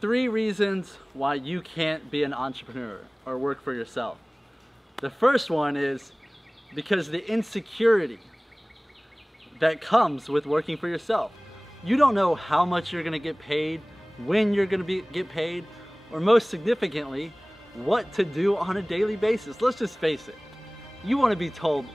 three reasons why you can't be an entrepreneur or work for yourself. The first one is because the insecurity that comes with working for yourself. You don't know how much you're gonna get paid, when you're gonna be, get paid, or most significantly, what to do on a daily basis. Let's just face it. You wanna be told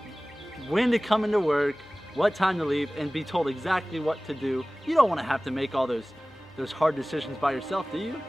when to come into work, what time to leave, and be told exactly what to do. You don't wanna have to make all those, those hard decisions by yourself, do you?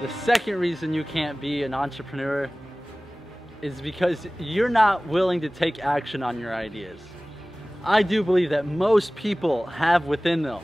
The second reason you can't be an entrepreneur is because you're not willing to take action on your ideas. I do believe that most people have within them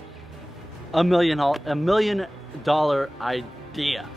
a million, a million dollar idea.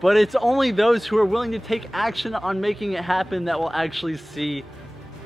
But it's only those who are willing to take action on making it happen that will actually see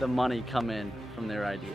the money come in from their idea.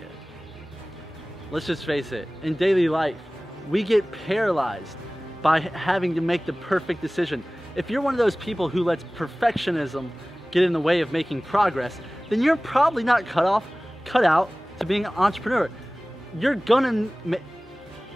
Let's just face it, in daily life, we get paralyzed by having to make the perfect decision. If you're one of those people who lets perfectionism get in the way of making progress, then you're probably not cut off, cut out to being an entrepreneur. You're gonna,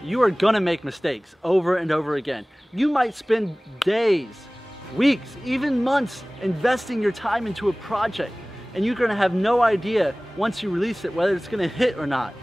you are gonna make mistakes over and over again. You might spend days, weeks, even months investing your time into a project and you're gonna have no idea once you release it whether it's gonna hit or not.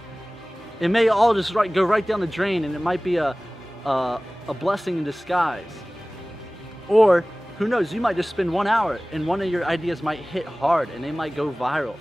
It may all just right, go right down the drain and it might be a, a, a blessing in disguise. Or who knows, you might just spend one hour and one of your ideas might hit hard and they might go viral.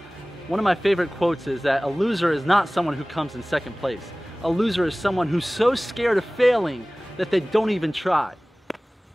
One of my favorite quotes is that a loser is not someone who comes in second place. A loser is someone who's so scared of failing that they don't even try.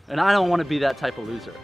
And I don't want to be that type of loser.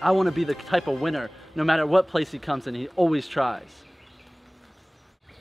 I want to be the type of winner no matter what place he comes in, he always tries.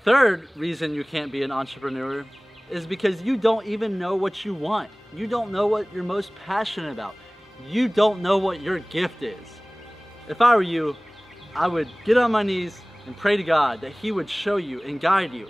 Third reason you can't be an entrepreneur is because you don't even know what you want. You don't know what you're most passionate about you don't know what your gift is. If I were you, I would get on my knees and pray to God that He would show you and guide you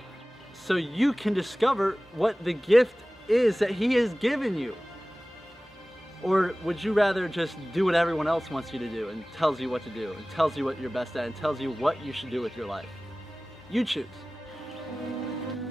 so you can discover what the gift is that He has given you. Or would you rather just do what everyone else wants you to do and tells you what to do and tells you what you're best at and tells you what you should do with your life? You choose.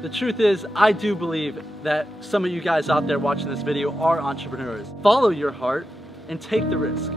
The truth is, I do believe that some of you guys out there watching this video are entrepreneurs. Follow your heart and take the risk.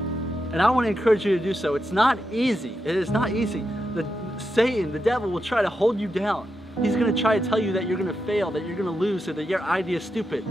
And I want to encourage you to do so. It's not easy. It is not easy. The Satan, the devil will try to hold you down. He's going to try to tell you that you're going to fail, that you're going to lose, or that your idea is stupid.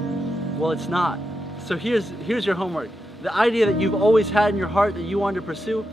Well, it's not. So here's, here's your homework. The idea that you've always had in your heart that you want to pursue,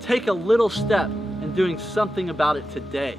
take a little step in doing something about it today.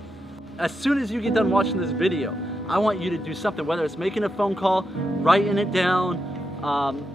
As soon as you get done watching this video, I want you to do something, whether it's making a phone call, writing it down, um,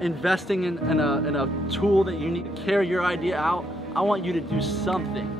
investing in, in, a, in a tool that you need to carry your idea out, I want you to do something.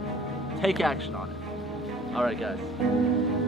Take action on it. All right, guys.